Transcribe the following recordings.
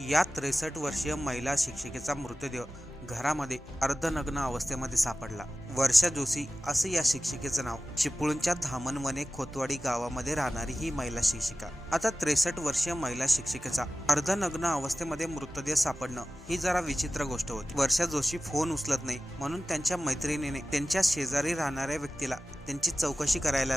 या त्रेसष्ट वर्षीय महिला शिक्षिकेचा मृतदेह घरामध्ये अर्धनग्न अवस्थेमध्ये सापडला. वर्षा जोशी असे या शिक्षिकेचं नाव. चिपळूणच्या धामणवने खोतवाडी गावामध्ये राहणारी ही महिला शिक्षिका. आता त्रेसष्ट वर्षीय महिला शिक्षिकेचा अर्धनग्न अवस्थेमध्ये मृतदेह सापडणं ही जरा विचित्र गोष्ट होती. वर्षा जोशी फोन उचलत नाही म्हणून त्यांच्या मैत्रिणीने त्यांच्या शेजारी राहणाऱ्या व्यक्तीला त्यांची चौकशी करायला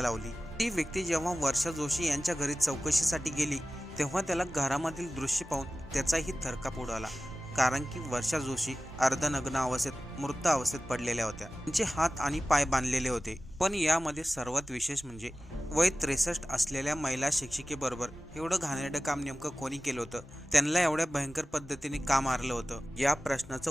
लावली. ती व्यक्ती जेव्हा वर्षा जोशी यांच्या घरी चौकशीसाठी गेली तेव्हा त्याला घरामधील दृश्य पाहून त्याचाही थरकाप उडाला. कारण की वर्षा जोशी अर्धनग्न अवस्थेत मृत अवस्थेत पडलेल्या होत्या. त्यांचे हात आणि पाय बांधलेले होते. पण यामध्ये सर्वात विशेष म्हणजे वय त्रेसष्ट असलेल्या महिला शिक्षिकेबरोबर एवढं घाणेरडं काम नेमकं कोणी केलं होतं? त्यांना एवढ्या भयंकर पद्धतीने का मारलं होतं? या प्रश्नाचं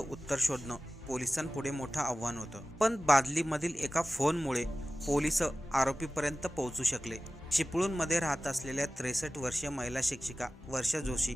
उत्तर शोधणं पोलिसांपुढे मोठं आव्हान होतं. पण बादलीमधील एका फोनमुळे पोलीस आरोपीपर्यंत पोहोचू शकले. चिपळूणमध्ये राहत असलेल्या त्रेसष्ट वर्षीय महिला शिक्षिका वर्षा जोशी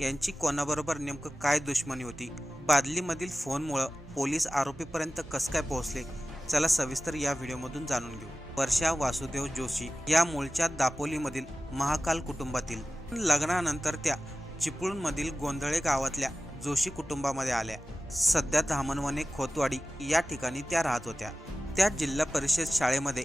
यांची कोणाबरोबर नेमकं काय दुश्मनी होती? बादलीमधील फोनमुळं पोलीस आरोपीपर्यंत कसं काय पोहोचले? चला सविस्तर या व्हिडिओमधून जाणून घेऊ. वर्षा वासुदेव जोशी या मूळच्या दापोलीमधील महाकाल कुटुंबातील लग्नानंतर त्या चिपळूणमधील गोंधळे गावातल्या जोशी कुटुंबामध्ये आल्या. सध्या धामनवने खोतवाडी या ठिकाणी त्या राहत होत्या. त्या जिल्हा परिषद शाळेमध्ये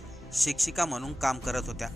शिक्षिका म्हणून काम करत होत्या.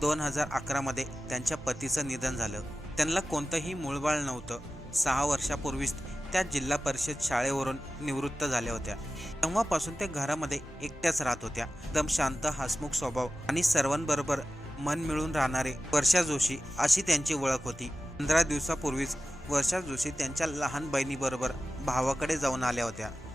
दोन हजार अकरामध्ये त्यांच्या पतीचं निधन झालं. त्यांना कोणतंही मूळबाळ नव्हतं. सहा वर्षापूर्वीच त्या जिल्हा परिषद शाळेवरून निवृत्त झाल्या होत्या. तेव्हापासून त्या घरामध्ये एकट्याच राहत होत्या. एकदम शांत हसमुख स्वभाव आणि सर्वांबरोबर मन मिळून राहणारे वर्षा जोशी अशी त्यांची ओळख होती. पंधरा दिवसापूर्वीच वर्षा जोशी त्यांच्या लहान बहिणीबरोबर भावाकडे जाऊन आल्या होत्या.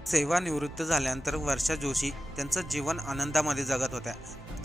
सेवानिवृत्त झाल्यानंतर वर्षा जोशी त्यांचं जीवन आनंदामध्ये जगत होत्या.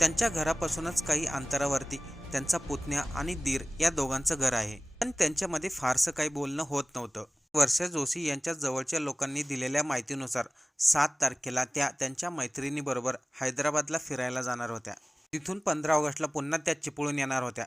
त्यांच्या घरापासूनच काही अंतरावरती त्यांचा पुतण्या आणि दीर या दोघांचं घर आहे. पण त्यांच्यामध्ये फारसं काही बोलणं होत नव्हतं. वर्षा जोशी यांच्या जवळच्या लोकांनी दिलेल्या माहितीनुसार सात तारखेला त्या त्यांच्या मैत्रिणीबरोबर हैदराबादला फिरायला जाणार होत्या. तिथून पंधरा ऑगस्टला पुन्हा त्या चिपळून येणार होत्या.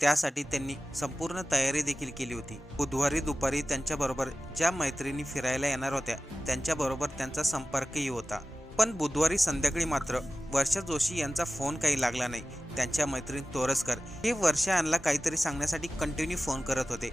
त्यासाठी त्यांनी संपूर्ण तयारी देखील केली होती. बुधवारी दुपारी त्यांच्याबरोबर ज्या मैत्रिणी फिरायला येणार होत्या त्यांच्याबरोबर त्यांचा संपर्कही होता. पण बुधवारी संध्याकाळी मात्र वर्षा जोशी यांचा फोन काही लागला नाही. त्यांच्या मैत्रीण तोरसकर हे वर्षा यांना काहीतरी सांगण्यासाठी कंटिन्यू फोन करत होते.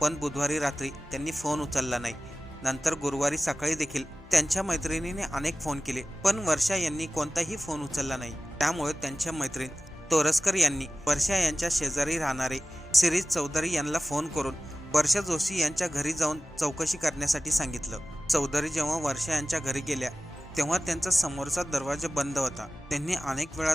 पण बुधवारी रात्री त्यांनी फोन उचलला नाही. नंतर गुरुवारी सकाळी देखील त्यांच्या मैत्रिणीने अनेक फोन केले पण वर्षा यांनी कोणताही फोन उचलला नाही. त्यामुळे त्यांच्या मैत्रीण तोरसकर यांनी वर्षा यांच्या शेजारी राहणारे सिरीज चौधरी यांना फोन करून वर्षा जोशी यांच्या घरी जाऊन चौकशी करण्यासाठी सांगितलं. चौधरी जेव्हा वर्षा यांच्या घरी गेल्या तेव्हा त्यांचा समोरचा दरवाजा बंद होता. त्यांनी अनेक वेळा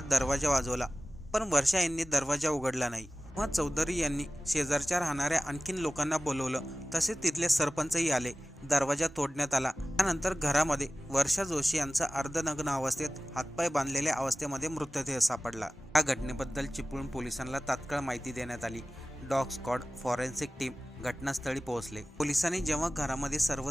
दरवाजा वाजवला पण वर्षा यांनी दरवाजा उघडला नाही. तेव्हा चौधरी यांनी शेजारच्या राहणाऱ्या आणखीन लोकांना बोलवलं. तसेच तिथले सरपंचही आले. दरवाजा तोडण्यात आला. त्यानंतर घरामध्ये वर्षा जोशी यांचा अर्धनग्न अवस्थेत हातपाय बांधलेल्या अवस्थेमध्ये मृतदेह सापडला. या घटनेबद्दल चिपळूण पोलिसांना तात्काळ माहिती देण्यात आली. डॉग स्कॉड फॉरेन्सिक टीम घटनास्थळी पोहोचले. पोलिसांनी जेव्हा घरामध्ये सर्व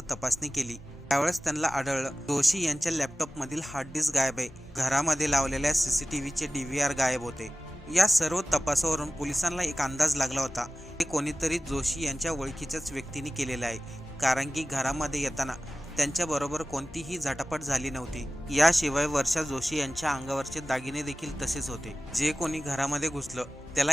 तपासणी केली त्यावेळेस त्यांना आढळलं जोशी यांच्या लॅपटॉपमधील हार्ड डिस्क गायब आहे. घरामध्ये लावलेल्या सीसीटीव्हीचे डीव्हीआर गायब होते. या सर्व तपासावरून पोलिसांना एक अंदाज लागला होता की कोणीतरी जोशी यांच्या ओळखीच्याच व्यक्तीने केलेलं आहे. कारण की घरामध्ये येताना त्यांच्याबरोबर कोणतीही झटापट झाली नव्हती. याशिवाय वर्षा जोशी यांच्या अंगावरचे दागिने देखील तसेच होते. जे कोणी घरामध्ये घुसलं त्याला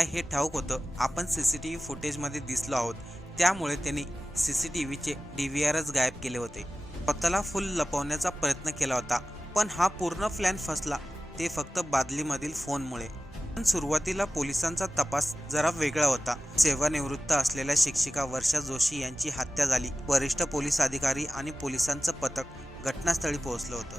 हे ठाऊक होतं आपण सी सी टी व्ही फुटेजमध्ये दिसलो आहोत. त्यामुळे त्यांनी सी सी टी व्हीचे डी व्ही आरच गायब केले होते. स्वतःला फुल लपवण्याचा प्रयत्न केला होता पण हा पूर्ण प्लॅन फसला. ते फक्त बादलीमधील फोनमुळे. पण सुरुवातीला पोलिसांचा तपास जरा वेगळा होता. सेवानिवृत्त असलेल्या शिक्षिका वर्षा जोशी यांची हत्या झाली. वरिष्ठ पोलीस अधिकारी आणि पोलिसांचं पथक घटनास्थळी पोहोचलं होतं.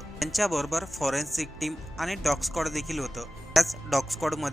त्यांच्याबरोबर फॉरेन्सिक टीम आणि डॉग देखील होतं. त्याच डॉग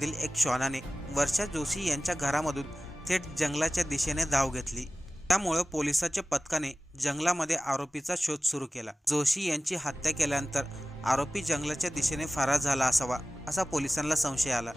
एक श्वानाने वर्षा जोशी यांच्या घरामधून थेट जंगलाच्या दिशेने धाव घेतली. त्यामुळं पोलिसाच्या पथकाने जंगलामध्ये आरोपीचा शोध सुरू केला. जोशी यांची हत्या केल्यानंतर आरोपी जंगलाच्या दिशेने फरार झाला असावा असा पोलिसांना संशय आला.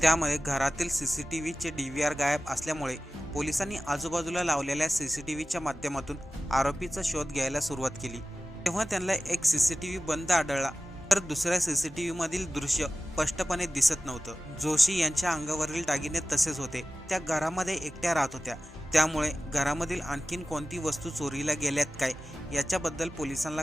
त्यामुळे घरातील सी सी टी व्हीचे डी व्ही आर गायब असल्यामुळे पोलिसांनी आजूबाजूला लावलेल्या सी सी टी व्हीच्या माध्यमातून आरोपीचा शोध घ्यायला सुरुवात केली. तेव्हा त्यांना एक सी सी टी व्ही बंद आढळला तर दुसऱ्या सी सी टी व्हीमधील दृश्य स्पष्टपणे दिसत नव्हतं. जोशी यांच्या अंगावरील दागिने तसेच होते त्या घरामध्ये एकट्या राहत होत्या. त्यामुळे घरामधील आणखीन कोणती वस्तू चोरीला गेल्यात काय याच्याबद्दल पोलिसांना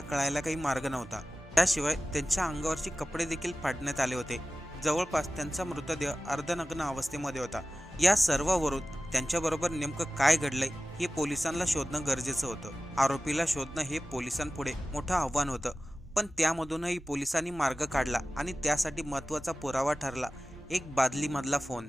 कळायला काही मार्ग नव्हता. त्याशिवाय त्यांच्या अंगावरचे कपडे देखील फाडण्यात आले होते. जवळपास त्यांचा मृतदेह अर्धनग्न अवस्थेमध्ये होता. या सर्वावरून त्यांच्याबरोबर नेमकं काय घडलंय हे पोलिसांना शोधणं गरजेचं होतं. आरोपीला शोधणं हे पोलिसांपुढे मोठं आव्हान होतं. पण त्यामधूनही पोलिसांनी मार्ग काढला आणि त्यासाठी महत्त्वाचा पुरावा ठरला. एक बादलीमधला फोन.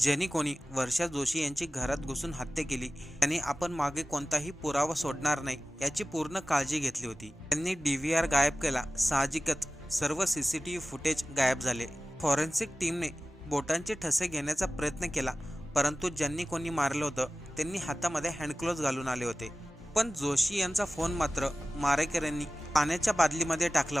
ज्यांनी कोणी वर्षा जोशी यांची घरात घुसून हत्या केली त्यांनी आपण मागे कोणताही पुरावा सोडणार नाही याची पूर्ण काळजी घेतली होती. त्यांनी डी व्ही आर गायब केला साहजिकच. सर्व C C T V footage गायब झाले. फॉरेन्सिक टीमने बोटांचे ठसे घेण्याचा प्रयत्न केला परंतु ज्यांनी कोणी मारलं होतं त्यांनी हातामध्ये हँडक्लोज घालून आले होते. पण जोशी यांचा फोन मात्र मारेकऱ्यांनी पाण्याच्या बादलीमध्ये टाकला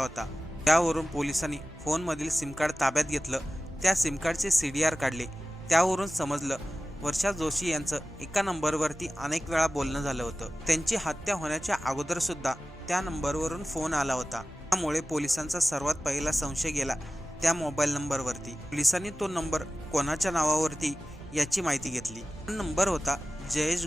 होता. त्यावरून पोलिसांनी फोनमधील सिमकार्ड ताब्यात घेतलं त्या सिमकार्डचे सी डी आर काढले. त्यावरून समजलं वर्षा जोशी यांचं एका नंबरवरती अनेक वेळा बोलणं झालं होतं. त्यांची हत्या होण्याच्या अगोदर सुद्धा त्या नंबरवरून फोन आला होता. त्यामुळे पोलिसांचा सर्वात पहिला संशय गेला त्या मोबाईल नंबरवरती. पोलिसांनी तो नंबर कोणाच्या नावावरती याची माहिती घेतली. नंबर होता जयेश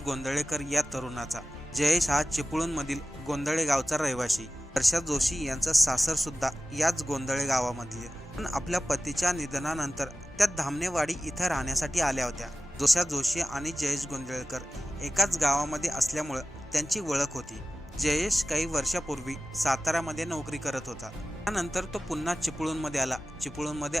गोंधळेकर या तरुणाचा. जयेश हा चिपळूणमधील गोंधळे गावचा रहिवासी वर्षा जोशी यांचा सासर सुद्धा याच गोंधळे गावामधले आपल्या पतीच्या निधनानंतर त्या धामणेवाडी इथं राहण्यासाठी आल्या होत्या. जोशा जोशी आणि जयेश गोंधळकर एकाच गावामध्ये असल्यामुळं त्यांची ओळख होती. जयेश काही वर्षापूर्वी साताऱ्यामध्ये नोकरी करत होता. त्यानंतर तो पुन्हा चिपळूणमध्ये आला. चिपळूणमध्ये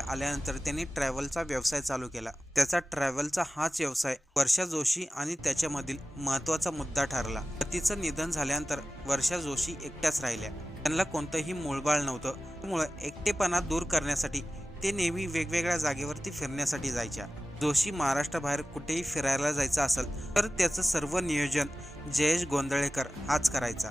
आल्यानंतर त्यांनी ट्रॅव्हलचा व्यवसाय चालू केला. त्याचा ट्रॅव्हलचा हाच व्यवसाय वर्षा जोशी आणि त्याच्यामधील महत्त्वाचा मुद्दा ठरला. पतीचं निधन झाल्यानंतर वर्षा जोशी एकट्याच राहिल्या. त्यांना कोणतंही मूळबाळ नव्हतं. त्यामुळे एकटेपणा दूर करण्यासाठी ते नेहमी वेगवेगळ्या जागेवरती फिरण्यासाठी जायच्या. जोशी महाराष्ट्राबाहेर कुठेही फिरायला जायचं असेल तर त्याचं सर्व नियोजन जयेश गोंधळेकर हाच करायचा.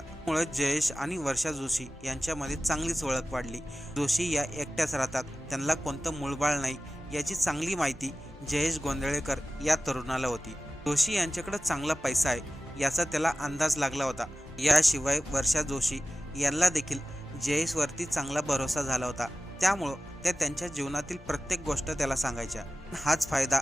त्यामुळे जयेश आणि वर्षा जोशी यांच्यामध्ये चांगलीच ओळख वाढली. जोशी या एकट्याच राहतात त्यांना कोणतं मूळबाळ नाही याची चांगली माहिती जयेश गोंधळेकर या तरुणाला होती. जोशी यांच्याकडे चांगला पैसा आहे याचा त्याला अंदाज लागला होता. याशिवाय वर्षा जोशी यांना देखील जयेशवरती चांगला भरोसा झाला होता. त्यामुळं त्या त्यांच्या जीवनातील प्रत्येक गोष्ट त्याला सांगायच्या. हाच फायदा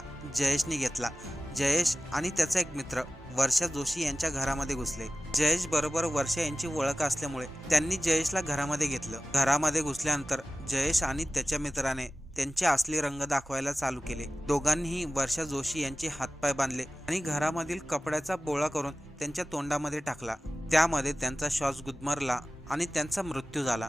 जयेशने घेतला. जयेश आणि त्याचा एक मित्र वर्षा जोशी यांच्या घरामध्ये घुसले. जयेश बरोबर वर्षा यांची ओळख असल्यामुळे त्यांनी जयेशला घरामध्ये घेतलं. घरामध्ये घुसल्यानंतर जयेश आणि त्याच्या मित्राने त्यांचे असले रंग दाखवायला चालू केले. दोघांनीही वर्षा जोशी यांचे हातपाय बांधले आणि घरामधील कपड्याचा बोळा करून त्यांच्या तोंडामध्ये टाकला. त्यामध्ये त्यांचा श्वास गुदमरला आणि त्यांचा मृत्यू झाला.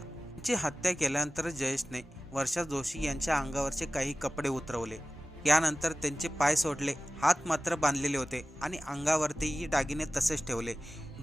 त्यांची हत्या केल्यानंतर जयेशने वर्षा जोशी यांच्या अंगावरचे काही कपडे उतरवले. यानंतर त्यांचे पाय सोडले हात मात्र बांधलेले होते आणि अंगावरतीही दागिने तसेच ठेवले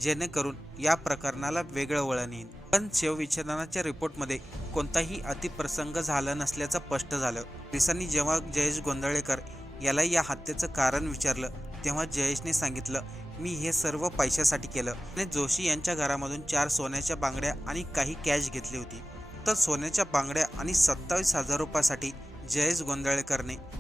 जेणेकरून या प्रकरणाला वेगळं वळण येईल. पण शवविच्छेदनाच्या रिपोर्टमध्ये कोणताही अतिप्रसंग झाला नसल्याचं स्पष्ट झालं. पोलिसांनी जेव्हा जयेश गोंधळेकर याला या हत्येचं कारण विचारलं तेव्हा जयेशने सांगितलं मी हे सर्व पैशासाठी केलं. आणि जोशी यांच्या घरामधून चार सोन्याच्या बांगड्या आणि काही कॅश घेतली होती. तर सोन्याच्या बांगड्या आणि सत्तावीस हजार रुपयासाठी जयेश गोंधळेकरने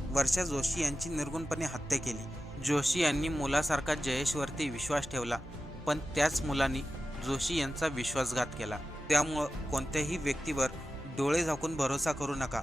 वर्षा जोशी यांची निर्गुणपणे हत्या केली. जोशी यांनी मुलासारखा जयेशवरती विश्वास ठेवला पण त्याच मुलांनी जोशी यांचा विश्वासघात केला. त्यामुळं कोणत्याही व्यक्तीवर डोळे झाकून भरोसा करू नका.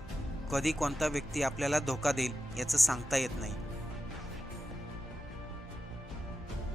कधी कोणता व्यक्ती आपल्याला धोका देईल याचं सांगता येत नाही.